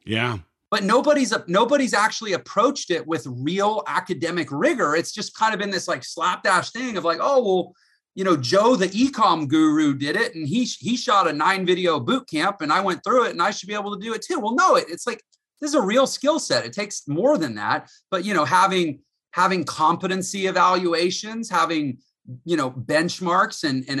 Yeah. But nobody's nobody's actually approached it with real academic rigor. It's just kind of been this like slapdash thing of like, oh well, you know, Joe the ecom guru did it, and he he shot a nine video boot camp, and I went through it, and I should be able to do it too. Well, no, it, it's like this is a real skill set. It takes more than that, but you know, having having competency evaluations, having you know benchmarks and, and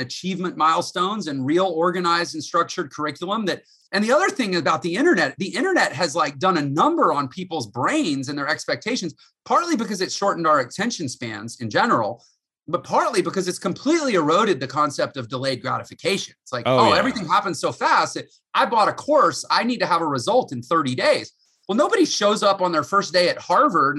achievement milestones and real organized and structured curriculum that and the other thing about the internet the internet has like done a number on people's brains and their expectations partly because it shortened our attention spans in general but partly because it's completely eroded the concept of delayed gratification it's like oh, oh yeah. everything happens so fast i bought a course i need to have a result in 30 days well, nobody shows up on their first day at Harvard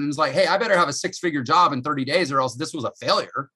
and is like, hey, I better have a six figure job in 30 days or else this was a failure.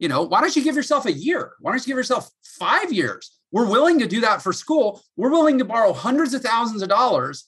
You know, why don't you give yourself a year? Why don't you give yourself five years? We're willing to do that for school. We're willing to borrow hundreds of thousands of dollars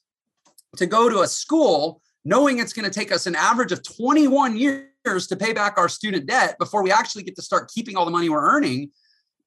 to go to a school, knowing it's going to take us an average of 21 years to pay back our student debt before we actually get to start keeping all the money we're earning.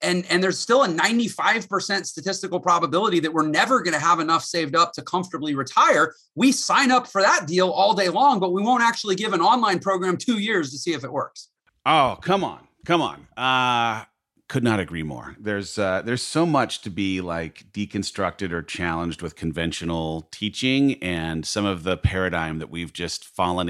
And, and there's still a 95% statistical probability that we're never going to have enough saved up to comfortably retire. We sign up for that deal all day long, but we won't actually give an online program two years to see if it works. Oh, come on. Come on. Uh could not agree more. There's uh, there's so much to be like deconstructed or challenged with conventional teaching and some of the paradigm that we've just fallen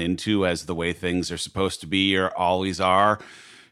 into as the way things are supposed to be or always are.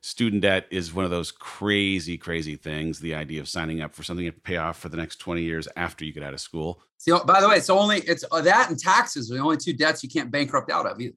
Student debt is one of those crazy, crazy things. The idea of signing up for something to pay off for the next 20 years after you get out of school. See, by the way, it's only it's uh, that and taxes are the only two debts you can't bankrupt out of either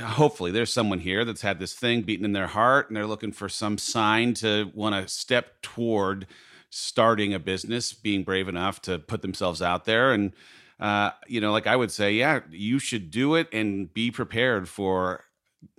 hopefully there's someone here that's had this thing beaten in their heart and they're looking for some sign to want to step toward starting a business being brave enough to put themselves out there. And uh, you know like i would say yeah you should do it and be prepared for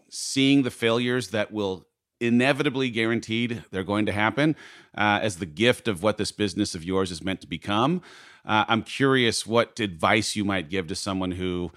seeing the failures that will inevitably guaranteed they're going to happen uh, as the gift of what this business of yours is meant to become. Uh, i'm curious what advice you might give to someone who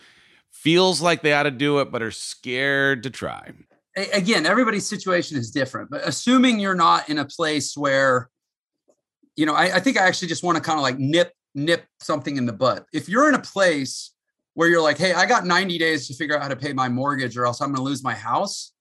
feels like they ought to do it, but are scared to try. Again, everybody's situation is different, but assuming you're not in a place where, you know, I, I think I actually just want to kind of like nip nip something in the butt. If you're in a place where you're like, hey, I got 90 days to figure out how to pay my mortgage, or else I'm going to lose my house.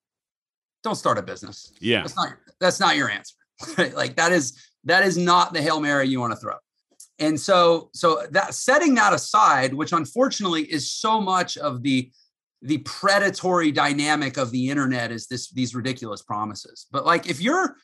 Don't start a business. Yeah, that's not that's not your answer. like that is that is not the hail mary you want to throw and so so that setting that aside which unfortunately is so much of the the predatory dynamic of the internet is this these ridiculous promises. But like if you're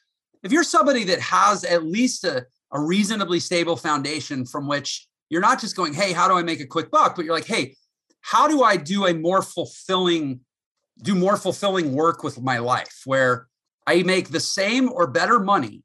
if you're somebody that has at least a, a reasonably stable foundation from which you're not just going hey how do i make a quick buck? But you're like hey how do i do a more fulfilling do more fulfilling work with my life where i make the same or better money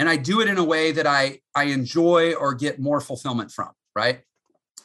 and I do it in a way that I I enjoy or get more fulfillment from, right?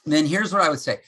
Then here's what I would say.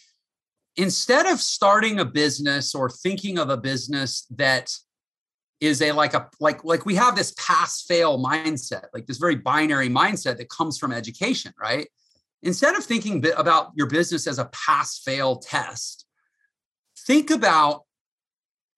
Instead of starting a business or thinking of a business that is a like a like like we have this pass fail mindset, like this very binary mindset that comes from education, right? Instead of thinking about your business as a pass fail test, think about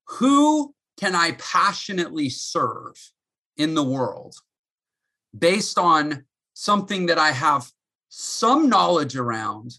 who can I passionately serve in the world based on something that I have some knowledge around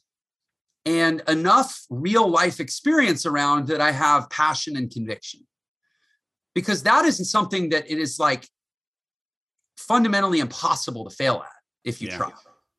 and enough real life experience around that I have passion and conviction. Because that isn't something that it is like fundamentally impossible to fail at if you yeah. try.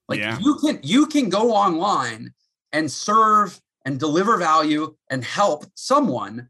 Like yeah. you can you can go online and serve and deliver value and help someone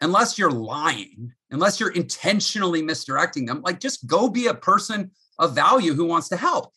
unless you're lying, unless you're intentionally misdirecting them. Like just go be a person of value who wants to help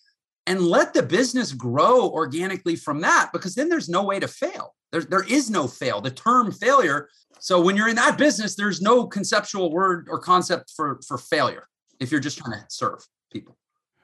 and let the business grow organically from that because then there's no way to fail. There, there is no fail. The term failure. So when you're in that business, there's no conceptual word or concept for, for failure if you're just trying to serve people.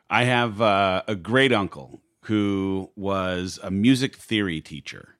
I have uh, a great uncle who was a music theory teacher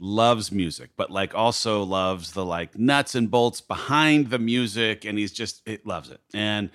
loves music but like also loves the like nuts and bolts behind the music and he's just it loves it and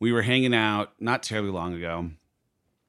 we were hanging out not terribly long ago,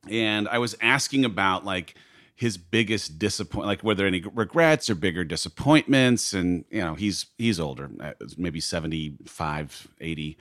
and I was asking about like his biggest disappoint like were there any regrets or bigger disappointments and you know he's he's older uh, maybe 75 80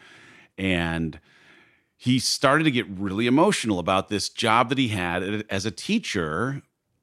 and he started to get really emotional about this job that he had as a teacher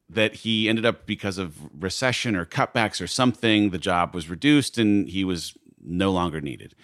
that he ended up because of recession or cutbacks or something, the job was reduced and he was no longer needed.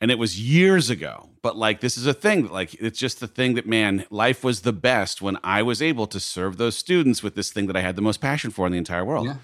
And it was years ago, but like this is a thing like it's just the thing that man, life was the best when I was able to serve those students with this thing that I had the most passion for in the entire world. Yeah.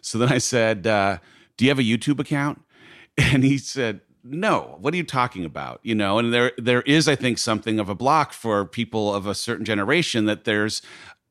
So then I said, uh, "Do you have a YouTube account?" And he said, no what are you talking about you know and there there is i think something of a block for people of a certain generation that there's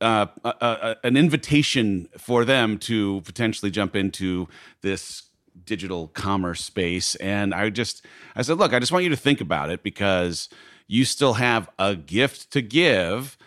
uh, a, a, an invitation for them to potentially jump into this digital commerce space and i just i said look i just want you to think about it because you still have a gift to give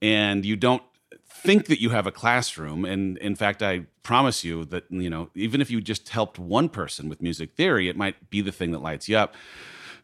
and you don't think that you have a classroom. And in fact i promise you that you know even if you just helped one person with music theory it might be the thing that lights you up.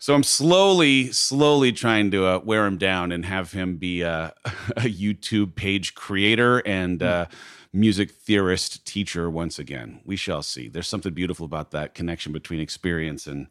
So i'm slowly slowly trying to uh, wear him down and have him be a, a youtube page creator and uh, music theorist teacher once again we shall see there's something beautiful about that connection between experience and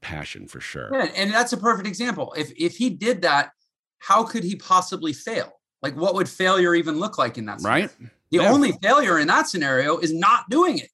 passion for sure yeah, and that's a perfect example if if he did that how could he possibly fail like, what would failure even look like in that? Scenario? Right. The yeah. only failure in that scenario is not doing it.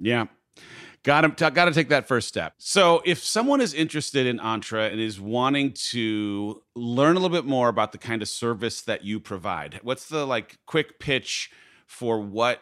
Yeah. Got to, got to take that first step. So, if someone is interested in Entre and is wanting to learn a little bit more about the kind of service that you provide, what's the like quick pitch for what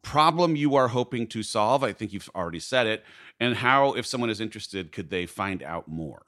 problem you are hoping to solve? I think you've already said it. And how, if someone is interested, could they find out more?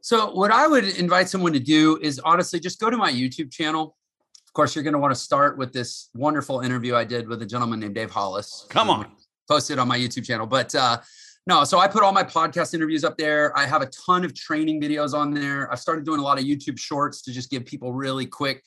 So, what I would invite someone to do is honestly just go to my YouTube channel. Of course, you're going to want to start with this wonderful interview I did with a gentleman named Dave Hollis. Come on. Posted on my YouTube channel. But uh, no, so I put all my podcast interviews up there. I have a ton of training videos on there. I've started doing a lot of YouTube shorts to just give people really quick,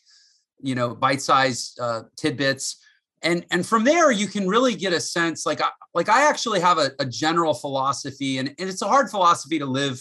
you know, bite-sized uh, tidbits. And and from there, you can really get a sense. Like, I, like I actually have a, a general philosophy, and, and it's a hard philosophy to live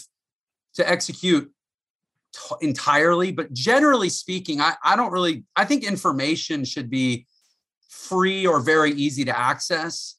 to execute t- entirely. But generally speaking, I, I don't really, I think information should be free or very easy to access.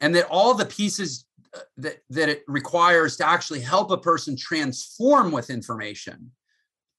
And that all the pieces uh, that, that it requires to actually help a person transform with information,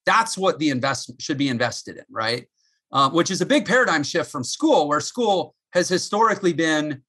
that's what the investment should be invested in, right? Uh, which is a big paradigm shift from school, where school has historically been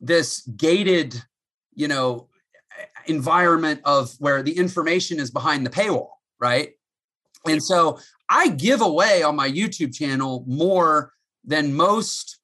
this gated, you know, environment of where the information is behind the paywall, right? And so I give away on my YouTube channel more than most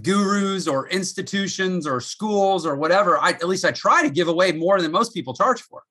gurus or institutions or schools or whatever. I at least I try to give away more than most people charge for.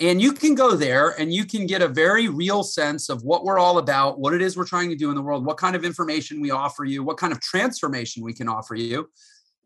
And you can go there and you can get a very real sense of what we're all about, what it is we're trying to do in the world, what kind of information we offer you, what kind of transformation we can offer you,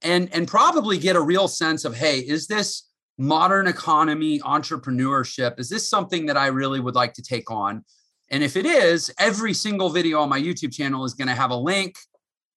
and and probably get a real sense of hey, is this modern economy entrepreneurship is this something that i really would like to take on and if it is every single video on my youtube channel is going to have a link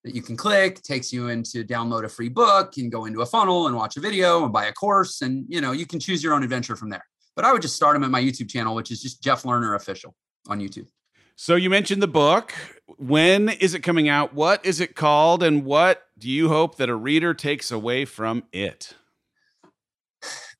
that you can click takes you into download a free book and go into a funnel and watch a video and buy a course and you know you can choose your own adventure from there. But i would just start them at my youtube channel which is just jeff lerner official on youtube. So you mentioned the book. When is it coming out? What is it called? And what do you hope that a reader takes away from it?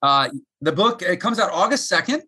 Uh, the book it comes out August second,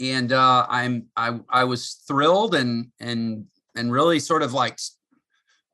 and uh, I'm I I was thrilled and and and really sort of like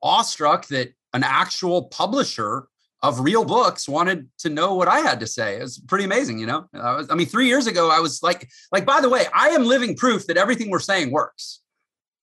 awestruck that an actual publisher of real books wanted to know what I had to say. It was pretty amazing, you know. I, was, I mean, three years ago, I was like, like by the way, I am living proof that everything we're saying works.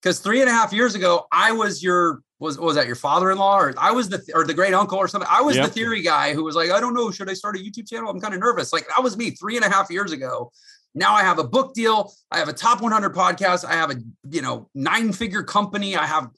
Because three and a half years ago, I was your was was that your father-in-law or I was the or the great uncle or something. I was yep. the theory guy who was like, I don't know, should I start a YouTube channel? I'm kind of nervous. Like that was me three and a half years ago. Now I have a book deal. I have a top 100 podcast. I have a you know nine figure company. I have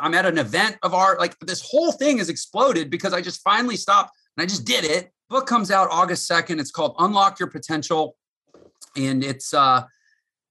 I'm at an event of art. Like this whole thing has exploded because I just finally stopped and I just did it. Book comes out August 2nd. It's called Unlock Your Potential, and it's uh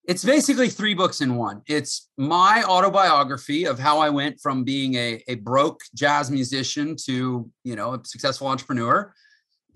it's basically three books in one. It's my autobiography of how I went from being a, a broke jazz musician to, you know, a successful entrepreneur.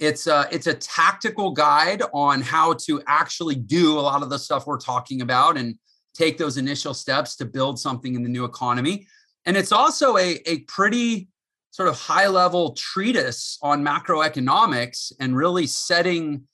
It's a, it's a tactical guide on how to actually do a lot of the stuff we're talking about and take those initial steps to build something in the new economy. And it's also a, a pretty sort of high level treatise on macroeconomics and really setting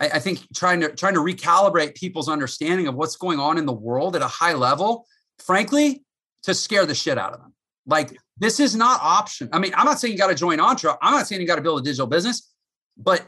I, I think trying to trying to recalibrate people's understanding of what's going on in the world at a high level, frankly, to scare the shit out of them. Like this is not option. I mean, I'm not saying you got to join Entre. I'm not saying you got to build a digital business, but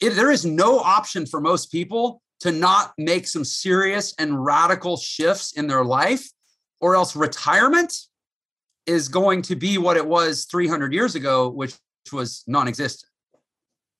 it, there is no option for most people to not make some serious and radical shifts in their life, or else retirement is going to be what it was 300 years ago, which was non existent.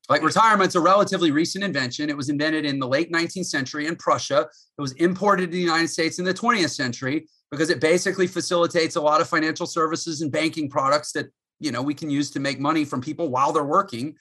Like retirement's a relatively recent invention. It was invented in the late 19th century in Prussia. It was imported to the United States in the 20th century because it basically facilitates a lot of financial services and banking products that you know we can use to make money from people while they're working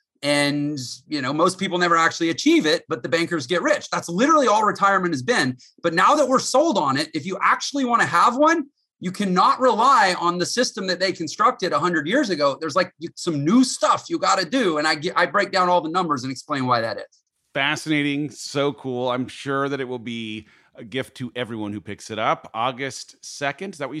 and you know most people never actually achieve it but the bankers get rich. That's literally all retirement has been. But now that we're sold on it if you actually want to have one you cannot rely on the system that they constructed 100 years ago. There's like some new stuff you got to do and i get i break down all the numbers and explain why that is. Fascinating. So cool. I'm sure that it will be a gift to everyone who picks it up. August 2nd is that what you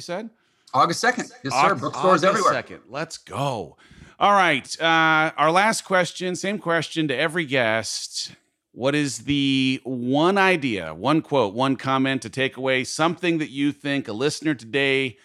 said? August 2nd yes sir. Bookstores everywhere. 2nd let's go all right. Uh, our last question, same question to every guest. What is the one idea, one quote, one comment to take away, something that you think a listener today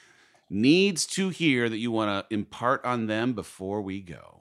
needs to hear that you want to impart on them before we go?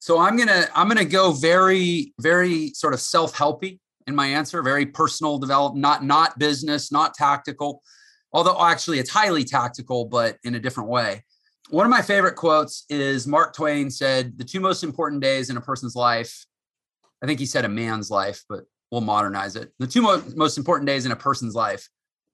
So I'm gonna I'm gonna go very very sort of self helpy in my answer, very personal development, not not business, not tactical. Although actually it's highly tactical, but in a different way one of my favorite quotes is Mark Twain said, The two most important days in a person's life, I think he said a man's life, but we'll modernize it. The two mo- most important days in a person's life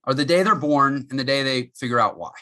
are the day they're born and the day they figure out why.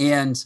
And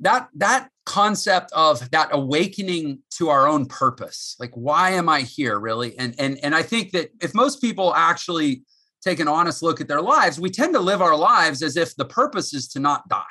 that that concept of that awakening to our own purpose like why am i here really and and and i think that if most people actually take an honest look at their lives we tend to live our lives as if the purpose is to not die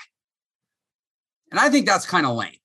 and I think that's kind of lame,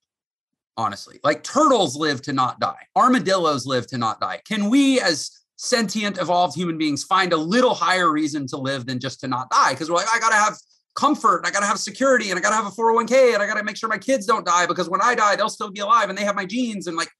honestly. Like turtles live to not die, armadillos live to not die. Can we, as sentient, evolved human beings, find a little higher reason to live than just to not die? Because we're like, I got to have comfort, I got to have security, and I got to have a 401k, and I got to make sure my kids don't die because when I die, they'll still be alive and they have my genes. And like,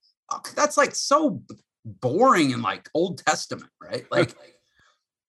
that's like so boring in like Old Testament, right? Like,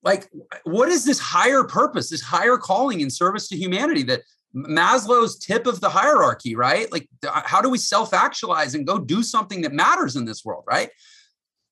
like what is this higher purpose, this higher calling in service to humanity that Maslow's tip of the hierarchy, right? Like, uh, how do we self actualize and go do something that matters in this world, right?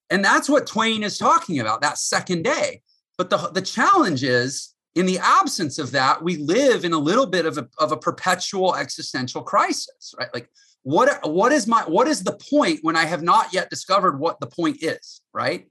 And that's what Twain is talking about that second day. But the, the challenge is, in the absence of that, we live in a little bit of a, of a perpetual existential crisis, right? Like, what, what is my what is the point when I have not yet discovered what the point is, right?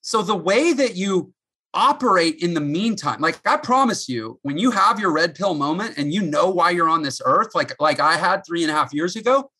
So the way that you operate in the meantime. Like i promise you when you have your red pill moment and you know why you're on this earth like like i had three and a half years ago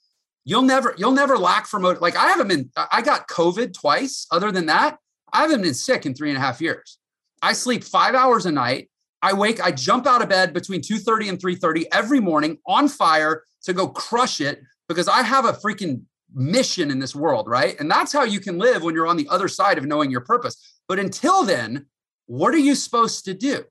you'll never you'll never lack for motive like i haven't been i got covid twice. Other than that i haven't been sick in three and a half years. I sleep five hours a night. I wake i jump out of bed between 2.30 and 3.30 every morning on fire to go crush it because i have a freaking mission in this world right? And that's how you can live when you're on the other side of knowing your purpose. But until then what are you supposed to do?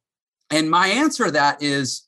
And my answer to that is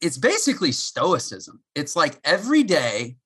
it's basically stoicism. It's like every day,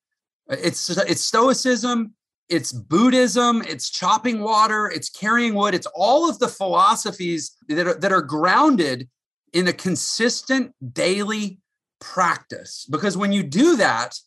uh, it's it's stoicism, it's Buddhism, it's chopping water, it's carrying wood, it's all of the philosophies that are, that are grounded in a consistent daily practice. Because when you do that,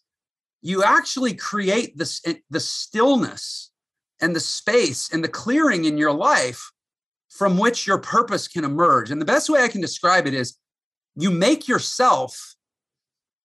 you actually create this eh, the stillness and the space and the clearing in your life from which your purpose can emerge. And the best way I can describe it is you make yourself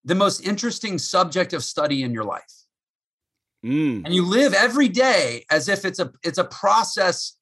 the most interesting subject of study in your life. Mm. And you live every day as if it's a it's a process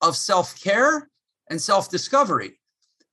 of self-care and self-discovery.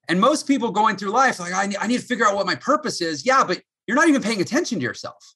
And most people going through life like I need, I need to figure out what my purpose is. Yeah, but you're not even paying attention to yourself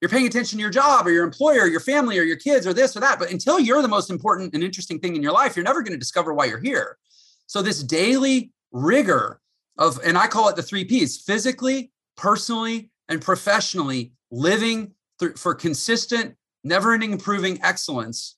you're paying attention to your job or your employer, or your family or your kids or this or that. But until you're the most important and interesting thing in your life, you're never going to discover why you're here. So this daily rigor of, and I call it the three P's physically, personally, and professionally living through, for consistent, never ending improving excellence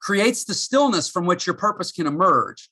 creates the stillness from which your purpose can emerge.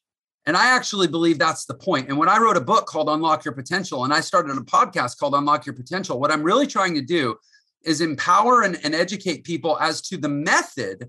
And I actually believe that's the point. And when I wrote a book called Unlock Your Potential and I started a podcast called Unlock Your Potential, what I'm really trying to do is empower and, and educate people as to the method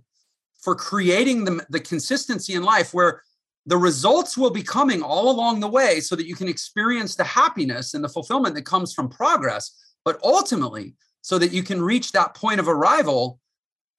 for creating the, the consistency in life where the results will be coming all along the way so that you can experience the happiness and the fulfillment that comes from progress, but ultimately, so that you can reach that point of arrival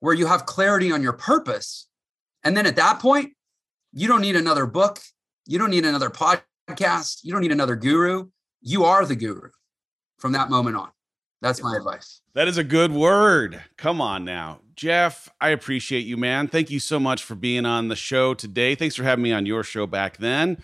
where you have clarity on your purpose. And then at that point, you don't need another book, you don't need another podcast, you don't need another guru. You are the guru from that moment on. That's my advice. That is a good word. Come on now. Jeff, I appreciate you, man. Thank you so much for being on the show today. Thanks for having me on your show back then.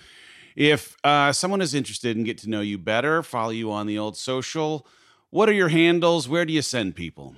If uh, someone is interested in get to know you better, follow you on the old social, what are your handles? Where do you send people?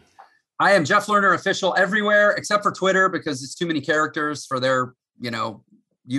I am Jeff Lerner official everywhere except for Twitter because it's too many characters for their, you know,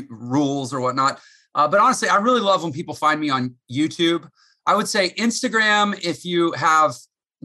rules or whatnot. Uh, but honestly, I really love when people find me on YouTube. I would say Instagram if you have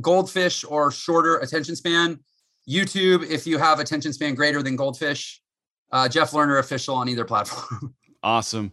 goldfish or shorter attention span. YouTube if you have attention span greater than goldfish. Uh, Jeff Lerner official on either platform. awesome.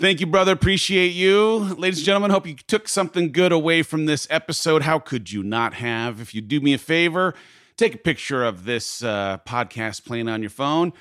Thank you, brother. Appreciate you. Ladies and gentlemen, hope you took something good away from this episode. How could you not have? If you do me a favor, take a picture of this uh, podcast playing on your phone,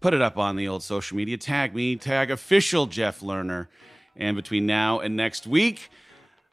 put it up on the old social media, tag me, tag official Jeff Lerner. And between now and next week,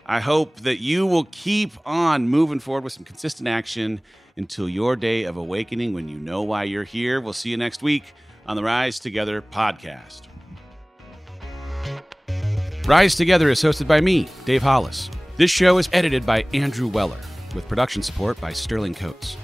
I hope that you will keep on moving forward with some consistent action until your day of awakening when you know why you're here. We'll see you next week on the Rise Together podcast. Rise Together is hosted by me, Dave Hollis. This show is edited by Andrew Weller, with production support by Sterling Coates.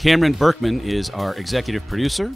Cameron Berkman is our executive producer.